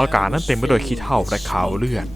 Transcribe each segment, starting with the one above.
อากาศนั้นเต็มไปด้วยขี้เถ้าและขาวเลือด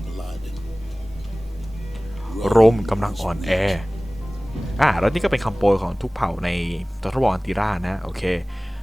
ลมกำลังอ่อนแออ่าแล้วนี่ก็เป็นคำโปรยของทุกเผ่าในตทบอันติรานะ โอเค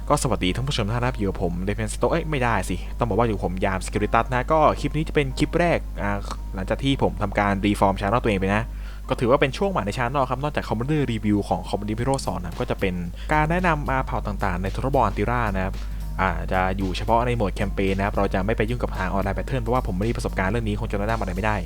ก็สวัสดีท่านผู้ชมท่านนะครับอยู่ผมเดฟเฟนสโตเอ้ยไม่ได้สิ ต้องบอกว่าอยู่ผมยามสกิลิตัสนะ ก็คลิปนี้จะเป็นคลิปแรกอ่าหลังจากที่ผมทำการรีฟอร์มช anel ตัวเองไปนะ ก็ถือว่าเป็นช่วงใหม่ในช anel ครับ นอกจากคอมมานเดอร์รีวิวของคอมมานด์พิโรสอนนะก็จะเป็นการแนะนำอาเผ่าต่างๆ ในททบอันติรานะครับ อาจจะอยู่เฉพาะในโหมดแคมเปญนะครับ เราจะไม่ไปยุ่งกับทางออนไลน์แพทเทิร์นเพราะว่าผมไม่มีประสบการณ์เรื่องนี้คงจะแนะนำอะไรไม่ได้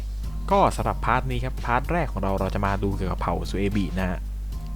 ก็สำหรับพาร์ทนี้ครับ พาร์ทแรกของเราเราจะมาดูเกี่ยวกับเผ่าซูเอบีนะฮะ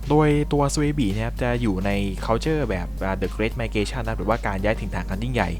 โดยตัวซูเอบีนะครับจะอยู่ใน culture แบบ The Great Migration นะครับหรือว่าการย้ายถิ่นฐานครั้งยิ่งใหญ่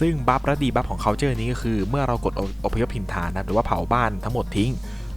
ซึ่งบัฟและดีบัฟของ culture นี้ก็คือ เมื่อเรากดอพยพถิ่นฐานนะหรือว่าเผาบ้านทั้งหมดทิ้ง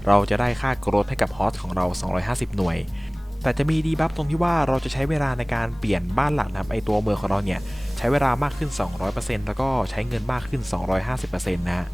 เราจะได้ค่ากรดให้กับฮอสของเรา 250 หน่วยแต่จะมีดีบัฟตรงที่ว่าเราจะใช้เวลาในการเปลี่ยนบ้านหลักนะครับไอตัวเมืองของเราเนี่ย ช้เวลามากขึ้น 200%แล้วก็ใช้เงินมากขึ้น 250%นะ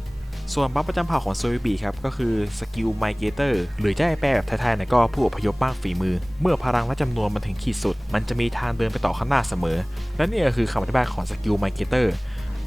ส่วนบัฟประจำเผ่าของโซยบีครับ ก็คือสกิลไมเกเตอร์หรือจะให้แปลแบบไทยๆเนี่ยก็ผู้อพยพบ้างฝีมือ เมื่อพลังและจำนวนมันถึงขีดสุด มันจะมีทางเดินไปต่อข้างหน้าเสมอ และนี่ก็คือคำอธิบายของสกิลไมเกเตอร์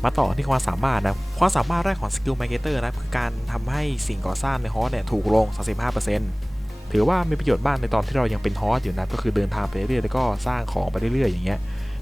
มาต่อที่ความสามารถนะความสามารถแรกของสกิลไมเกเตอร์นะคือการทำให้สิ่งก่อสร้างในฮอสเนี่ยถูกลง 35%ถือว่ามีประโยชน์บ้างในตอนที่เรายังเป็นฮอสอยู่นะก็คือเดินทางไปเรื่อยๆแล้วก็สร้างของไปเรื่อยๆอย่างเงี้ย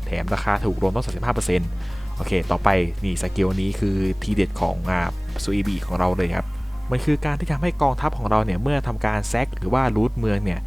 แถมราคาถูกลงต้อง 35%โอเค ต่อไปนี่สกิลนี้คือทีเด็ดของอ่าซูอีบีของเราเลยครับ มันคือการที่ทำให้กองทัพของเราเนี่ย เมื่อทำการแซกหรือว่ารูทเมืองเนี่ย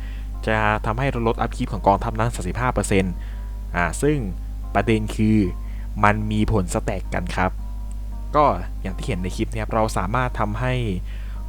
จะทำให้ลดอัพคีปของกองทัพนั้น 35%อ่าซึ่งประเด็นคือมันมีผลสแต็กกันครับ ก็อย่างที่เห็นในคลิปเนี่ยเราสามารถทำให้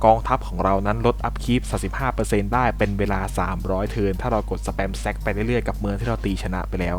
กองทัพของเรานั้นลดอัพคีป35%ได้เป็นเวลา 300 เทิร์นถ้าเรากดสแปมแซกไปเรื่อยๆกับเมืองที่เราตีชนะไปแล้ว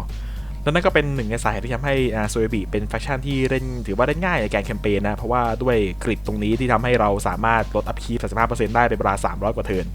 แล้วนั่นก็เป็นหนึ่งในสาเหตุที่ทำให้อาโซเอบิเป็นแฟชั่นที่เล่นถือว่าเล่นง่ายในการแคมเปญนะ เพราะว่าด้วยกริดตรงนี้ที่ทำให้เราสามารถลดอัพคีฟ35%ได้เป็นเวลา 300 กว่าเทิร์น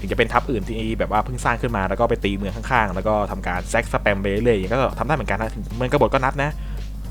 ถึงจะเป็นทัพอื่นที่แบบว่าเพิ่งสร้างขึ้นมาแล้วก็ไปตีเมืองข้างๆ แล้วก็ทำการแซกสแปมไปเรื่อยๆอย่างก็ทำได้เหมือนกันนะถึงเมืองกบฏก็นับนะ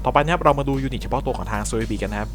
ต่อไปนะครับเรามาดูยูนิตเฉพาะตัวของทางโซเอบิกันนะครับ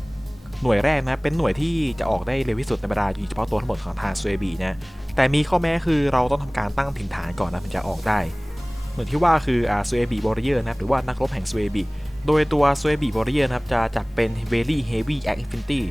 หน่วยแรกนะเป็นหน่วยที่จะออกได้เร็วที่สุดในบรรดายูนิตเฉพาะตัวทั้งหมดของทางโซเอบีนะแต่มีข้อแม้คือเราต้องทำการตั้งถิ่นฐานก่อนนะถึงจะออกได้ เหมือนที่ว่าคืออ่าซูเอบีบอริเออร์นะครับหรือว่านักรบแห่งซูเอบีโดยตัวซูเอบีบอริเออร์นะครับจะจัดเป็นเวลี่เฮฟวี่แอคอินฟินิตี้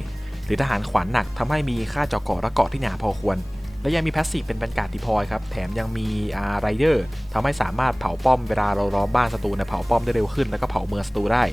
หรือทหารขวานหนักทำให้มีค่าเจาะเกาะและเกาะที่หนาพอควร และยังมีแพสซีฟเป็นบรรกาศดิพอยครับ แถมยังมีอาไรเดอร์ทำให้สามารถเผาป้อมเวลาเราล้อมบ้านศัตรูเนี่ยเผาป้อมได้เร็วขึ้นแล้วก็เผาเมืองศัตรูได้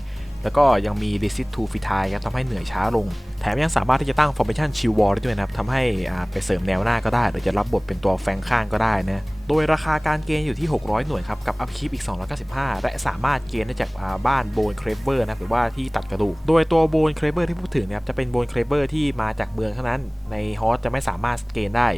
แล้วก็ยังมี resist to f i t i ครับทำให้เหนื่อยช้าลง แถมยังสามารถที่จะตั้ง formation shield wall ได้ด้วยนะครับทำให้อ่าไปเสริมแนวหน้าก็ได้ หรือจะรับบทเป็นตัวแฟงข้างก็ได้นะโดยราคาการเกณฑ์อยู่ที่ 600 หน่วยครับ กับอัพคีปอีก 295 และสามารถเกณฑ์ได้จากาบ้านโบนเครเบอร์นะหรือว่าที่ตัดกระดูก โดยตัวโบนเครเบอร์ที่พูดถึงนะครับจะเป็นโบนเครเบอร์ที่มาจากเมืองเท่านั้น ในฮอสจะไม่สามารถเกณฑ์ได้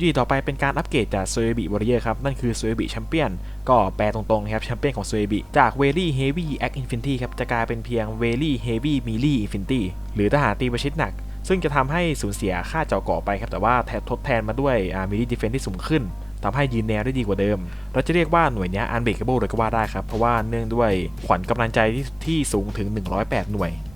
ยูนิตต่อไปเป็นการอัปเกรดจากซูเอบิวอริเออร์ครับ นั่นคือซูเอบิแชมเปี้ยนก็แปลตรงๆนะครับแชมเปี้ยนของซูเอบิจากเวลี่เฮฟวี่แอคอินฟินิตี้ครับ จะกลายเป็นเพียงเวลี่เฮฟวี่มิลี่อินฟินิตี้หรือทหารตีประชิดหนัก ซึ่งจะทำให้สูญเสียค่าเจาะเกาะไปครับ แต่ว่าแทนทดแทนมาด้วยมิลี่ดิเฟนที่สูงขึ้นทำให้ยืนแนวได้ดีกว่าเดิม เราจะเรียกว่าหน่วยนี้อันเบรกเบิลเลยก็ว่าได้ครับเพราะว่าเนื่องด้วยขวัญกำลังใจที่ที่สูงถึง 108 หน่วย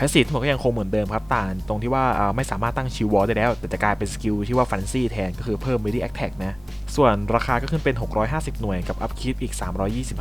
พสซีฟทั้งหมดก็ยังคงเหมือนเดิมครับต่างตรงที่ว่าไม่สามารถตั้งชิววอลได้แล้ว แต่จะกลายเป็นสกิลที่ว่าฟันซี่แทนก็คือเพิ่มมิลี่แอคแท็กนะส่วนราคาก็ขึ้นเป็น 650 หน่วยกับอัพคิปอีก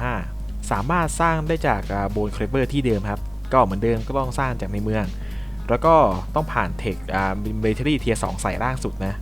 325 สามารถสร้างได้จากโบนเครเบอร์ที่เดิมครับก็เหมือนเดิมก็ต้องสร้างจากในเมือง แล้วก็ต้องผ่านเทคอ่าเบเทอรี่เทีย2ใส่ล่างสุดนะ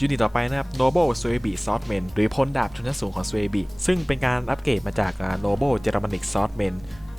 ยูนิตต่อไปนะครับ Noble s w a b i Swordman หรือพลดาบชนชั้นสูงของ s w a b i ซึ่งเป็นการอัปเกรดมาจาก Noble Germanic Swordman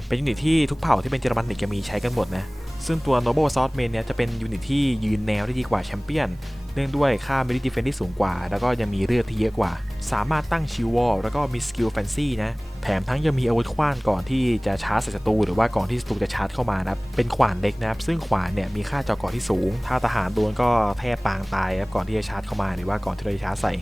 เป็นยูนิตที่ทุกเผ่าที่เป็นเยอรมันนิกจะมีใช้กันหมดนะ ซึ่งตัว Noble Swordman เนี่ยจะเป็นยูนิตที่ยืนแนวได้ดีกว่าแชมเปี้ยน เนื่องด้วยค่า Melee Defense ที่สูงกว่า แล้วก็ยังมีเลือดที่เยอะกว่า สามารถตั้งชิววอลแล้วก็มีสกิลแฟนซี่นะ แถมทั้งยังมีอาวุธขว้านก่อนที่จะชาร์จใส่ศัตรูหรือว่าก่อนที่ศัตรูจะชาร์จเข้ามานะครับ เป็นขวานเล็กนะครับ ซึ่งขวานเนี่ยมีค่าเจาะเกาะที่สูง ถ้าทหารโดนก็แทบปางตายครับก่อนที่จะชาร์จเข้ามาหรือว่าก่อนที่เราจะชาร์จใส่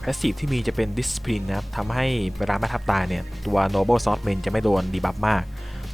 แพสซีฟที่มีจะเป็น Discipline นะครับทำให้เวลาแม่ทัพตายเนี่ยตัว Noble Swordman จะไม่โดนดีบัฟมาก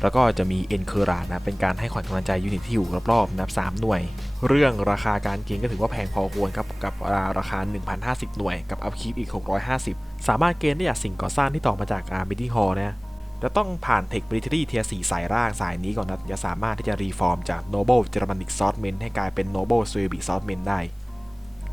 แล้วก็จะมี e n c o u r a นะเป็นการให้ขวัญกำลังใจยูนิตที่อยู่รอบๆนะครับ3หน่วย เรื่องราคาการเกณฑ์ก็ถือว่าแพงพอควรครับกับราคา 1,050 หน่วย กับอัพคีปอีก 650 สามารถเกณฑ์ได้จากสิ่งก่อสร้างที่ต่อมาจากอาร์มิทติ้งฮอลนะจะต้องผ่านเทคบริทรี่เทีย4สายร่างสายนี้ก่อนนะถึงจะสามารถที่จะรีฟอร์มจาก Noble Germanic Swordman ให้กลายเป็น Noble s w a b i Swordman ได้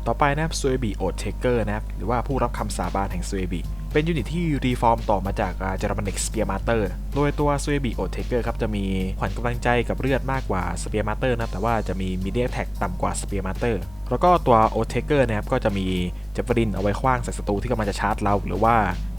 ต่อไปนะครับ s w a b i o a t h Taker นะครับหรือว่าผู้รับคำสาบานแห่ง s w a b i เป็นยูนิตที่รีฟอร์มต่อมาจากเจอร์มันิกสเปียร์มาเตอร์โดยตัวซูเอบิโอเทเกอร์ครับจะมีขวัญกำลังใจกับเลือดมากกว่าสเปียร์มาเตอร์นะแต่ว่าจะมีมีเดียแท็กต่ำกว่าสเปียร์มาเตอร์แล้วก็ตัวโอเทเกอร์นะครับก็จะมีเจฟเฟอรินเอาไว้คว้างใส่ศัตรูที่กำลังจะชาร์จเรา หรือว่า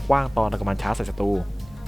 คว้างตอนกำลังชาร์จใส่ศัตรู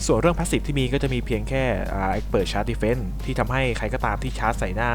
ส่วนเรื่องพาสซีฟที่มีก็จะมีเพียงแค่เอ็กเปิดชาร์จดิเฟนที่ทำให้ใครก็ตามที่ชาร์จใส่หน้า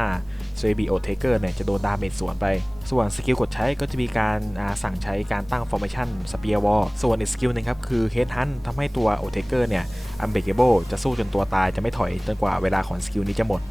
เซบีโอเทเกอร์เนี่ยจะโดนดาเมจสวนไป ส่วนสกิลกดใช้ก็จะมีการสั่งใช้การตั้งฟอร์เมชันสเปียร์วอลส่วนอีกสกิลหนึงครับคือเฮดฮันทำให้ตัวโอเทเกอร์เนี่ยอัมเบเกเบิลจะสู้จนตัวตายจะไม่ถอยจนกว่าเวลาของสกิลนี้จะหมด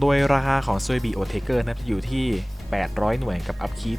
โดยราคาของ s u e b i o t a k e r นะครับจะอยู่ที่ 800 หน่วยกับ Upkeep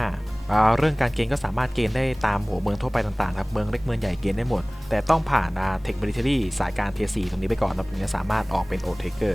495 เรื่องการเกณฑ์ก็สามารถเกณฑ์ได้ตามหัวเมืองทั่วไปต่างๆครับเมืองเล็กเมืองใหญ่เกณฑ์ได้หมด แต่ต้องผ่านอ่า Tech Military สายการ Tier 4ตรงนี้ไปก่อนนะถึงจะสามารถออกเป็น o t a k e r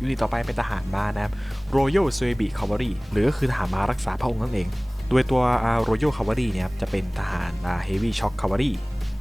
ยูนิตต่อไปเป็นทหารม้านะครับ Royal s u e b i Cavalry หรือก็คือทหารม้ารักษาพระองค์นั่นเอง โดยตัว Royal Cavalry เนี่ยจะเป็นทหาร Heavy Shock Cavalry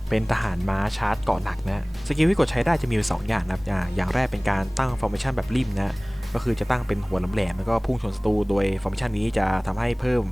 เป็นทหารม้าชาร์จเกาะหนักนะ สกิลที่กดใช้ได้จะมีอยู่สองอย่างนะครับอย่างแรกเป็นการตั้งฟอร์เมชันแบบริมนะ ก็คือจะตั้งเป็นหัวแหลมๆแล้วก็พุ่งชนศัตรูโดยฟอร์มชันนี้จะทำให้เพิ่ม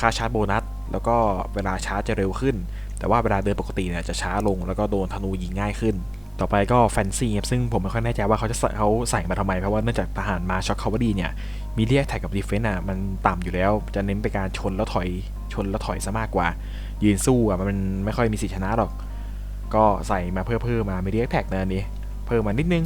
ค่าชาร์จโบนัส แล้วก็เวลาชาร์จจะเร็วขึ้น แต่ว่าเวลาเดินปกติเนี่ยจะช้าลงแล้วก็โดนธนูยิงง่ายขึ้น ต่อไปก็แฟนซีครับซึ่งผมไม่ค่อยแน่ใจว่าเขาจะเขาใส่มาทำไม เพราะว่าเนื่องจากทหารมาช็อคคาวดีเนี่ยมีเรียกแท็กกับดีเฟนต์อะมันต่ำอยู่แล้ว จะเน้นไปการชนแล้วถอยชนแล้วถอยซะมากกว่า ยืนสู้อะมันไม่ค่อยมีสิทธิชนะหรอก ก็ใส่มาเพื่อเพิ่มมาไม่เรียกแท็กนะอันนี้เพิ่มมานิดนึง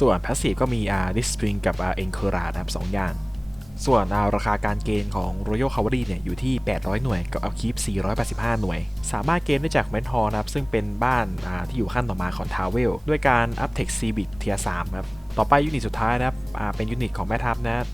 ส่วนพาสซีฟก็มีอ่าดิสปริงกับอ่าเอ็นเครานะครับสองอย่าง ส่วนอ่าราคาการเกณฑ์ของ Royal Cavalry เนี่ยอยู่ที่ 800 หน่วยกับอัพคีป485 หน่วย สามารถเกณฑ์ได้จากแมนฮอร์นะครับซึ่งเป็นบ้านที่อยู่ขั้นต่อมาของทาวเวลด้วยการอัพเทคซีบิกเทีย3ครับต่อไปยูนิตสุดท้ายนะครับเป็นยูนิตของแม่ทัพนะ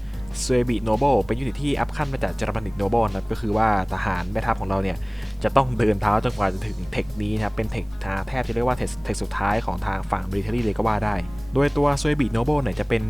ซ u บิโนเบิลเป็นยูนิตที่อัพขั้นมาจากเจอร์มานิกโนเบิลนะครับก็คือว่าทหารแม่ทัพของเราเนี่ย จะต้องเดินเท้าจนกว่าจะถึงเทคนี้นะครับ เป็นเทคแทบจะเรียกว่าเทคสุดท้ายของทางฝั่งมิลิเทอรี่เลยก็ว่าได้ โดยตัวซ u บิโนเบิลเนี่ยจะเป็น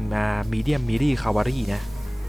มีเดียมมิดีคาวารีนะ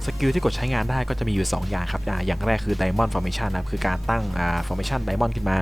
สกิลที่กดใช้งานได้ก็จะมีอยู่ 2 อย่างครับ อย่างแรกคือ Diamond Formation นะครับ คือการตั้งอ่า Formation Diamond ขึ้นมา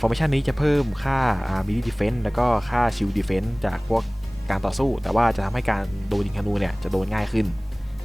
Formation นี้จะเพิ่มค่าอ่า Midi Defense แล้วก็ค่า Shield Defense จากพวกการต่อสู้ แต่ว่าจะทำให้การโดนยิงธนูเนี่ยจะโดนง่ายขึ้น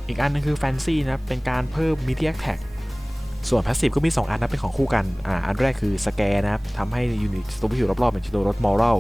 อีกอันนึงคือ Fancy นะครับ เป็นการเพิ่ม Midi Attack ส่วน Passive ก็มี 2 อันนะ เป็นของคู่กันออันแรกคือ Scare นะครับทำให้ยูนิตตัวที่อยู่รอบๆเนี่ยจะโดนลด Moral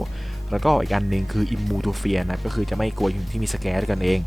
แล้วก็อีกอันหนึ่งคือ Immune to Fear นะครับก็คือจะไม่กลัวยูนิตที่มี Scare ด้วยกันเอง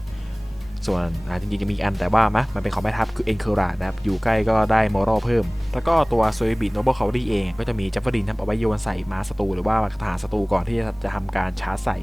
ส่วนจริงๆจะมีอันแต่ว่ามะมันเป็นของแม่ทัพคือเอ็นเคอราดนะครับอยู่ใกล้ก็ได้มอรัลเพิ่ม แล้วก็ตัวโซยบิโนเบิลคาร์ดีเอง ก็จะมีจัฟเฟอรินทำเอาไว้โยนใส่มาศัตรูหรือว่าทหารศัตรูก่อนที่จะจะทำการชาร์จใส่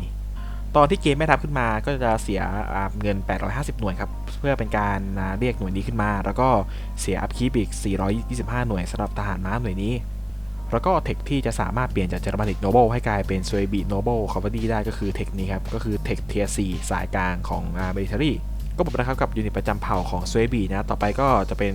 ตอนที่เกมแม่ทัพขึ้นมาก็จะเสียเงิน 850 หน่วยครับ เพื่อเป็นการเรียกหน่วยนี้ขึ้นมา แล้วก็เสียอัพคีปอีก 425 หน่วยสำหรับทหารม้าหน่วยนี้ แล้วก็เทคที่จะสามารถเปลี่ยนจากเจอร์มานิกโนเบิลให้กลายเป็นซ u บิโนเบิลคาร์ดีได้ก็คือเทคนี้ครับ ก็คือเทคเทีย4สายกลางของอ่ามิลิทอรี่ก็บอกนะครับกับยูนิตประจำเผ่าของส u บีนะ ต่อไปก็จะเป็น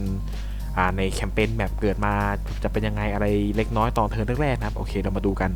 ในแคมเปญแมปเกิดมาจะเป็นยังไงอะไรเล็กน้อยตอนเทิร์นแรกๆนะครับ โอเคเรามาดูกัน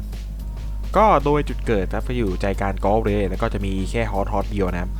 ก็โดยจุดเกิดนะอยู่ใจกลารกอล์ฟเลยแล้วก็จะมีแค่ฮอตฮอตเดียวนะครับ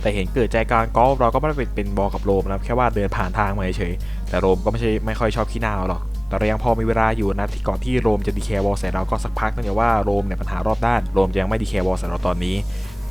แต่เห็นเกิดใจกลารกอล์ฟเราก็ไม่ได้เป็นบอลกับโรมนะครับแค่ว่าเดินผ่านทางมาเฉยๆแต่โรมก็ไม่ใช่ไม่ค่อยชอบขี้หน้าเราหรอก แต่เรายังพอมีเวลาอยู่นะที่ก่อนที่โรมจะดีแคร์บอลใส่เราก็สักพักนื่องว่าโรมเนี่ยปัญหารอบด้านโรมยังไม่ดีแคร์บอลใส่เราตอนนี้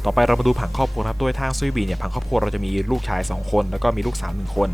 ต่อไปเรามาดูผังครอบครัวครับด้วยทางซุยบีเนี่ยผังครอบครัวเราจะมีลูกชาย 2 คน แล้วก็มีลูกสาวหนึ่งคน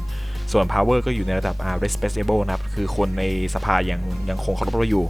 ส่วน power ก็อยู่ในระดับอ่า respectable นะครับคือคนในสภายังยังคงเคารพเราอยู่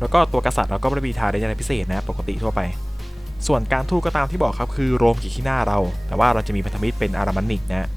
แล้วก็ตัวกษัตริย์เราก็ไม่ได้มีทาได้อะไรพิเศษนะปกติทั่วไปส่วนการทูตก็ตามที่บอกครับคือโรมกี่ขี้หน้าเรา แต่ว่าเราจะมีพันธมิตรเป็นอารามันนิกนะ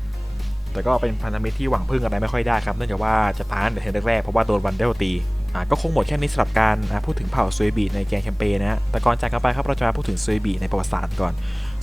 แต่ก็เป็นพันธมิตรที่หวังพึ่งอะไรไม่ค่อยได้ครับเนื่องจากว่าจะตายตั้งแต่เทอนแรกๆเพราะว่าโดนวันเดลตีอ่าก็คงหมดแค่นี้สำหรับการอ่าพูดถึงเผ่าซุยบีในแกนแคมเปญนะฮะแต่ก่อนจากกันไปครับเราจะมาพูดถึงซุยบีในประวัติศาสตร์ก่อน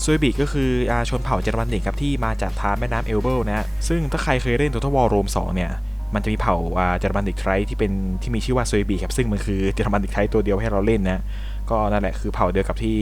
ซุยบีก็คืออาชนเผ่าเยอรมันนิกครับที่มาจากทางแม่น้ำเอลเบิลนะฮะซึ่งถ้าใครเคยเล่น Total War Rome 2เนี่ยมันจะมีเผ่าอาเยอรมันนิกไทรที่เป็นที่มีชื่อว่าซุยบีครับซึ่งมันคือเยอรมันนิกไทรตัวเดียวให้เราเล่นนะก็นั่นแหละคือเผ่าเดียวกับที่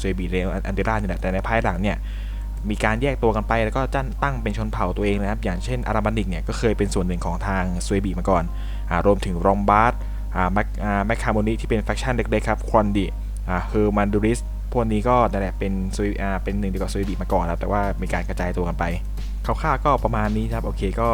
ซุยบีเรอันเดราเนี่ยแต่ในภายหลังเนี่ย มีการแยกตัวกันไปแล้วก็จั้นตั้งเป็นชนเผ่าตัวเองนะครับ อย่างเช่นอาราบันดิกเนี่ยก็เคยเป็นส่วนหนึ่งของทางสวีบีมาก่อนอ่ารวมถึงรอมบาร์ดอ่าแมคอ่าแมคคาโมนิที่เป็นแฟคชั่นเล็กๆครับควอนดิอ่าเฮอร์มันดูริสพวกนี้ก็นั่นแหละเป็นสวีอ่าเป็นหนึ่งเดียวกับสวีบีมาก่อนครับแต่ว่ามีการกระจายตัวกันไปคร่าวๆก็ประมาณนี้ครับโอเคก็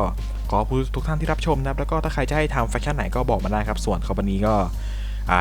ขอบคุณทุกท่านที่รับชมนะครับแล้วก็ถ้าใครจะให้ทำแฟคชั่นไหนก็บอกมาได้ครับส่วนคอมพานีก็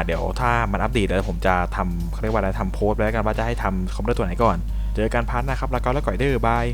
เดี๋ยวถ้ามันอัปเดตแล้วผมจะทำเขาเรียกว่าอะไรทำโพสต์ไว้แล้วกันว่าจะให้ทำคอมพิวเตอร์ตัวไหนก่อน เจอกันพาร์ทหนะครับแล้วก็แล้วก่อยเดอร์บาย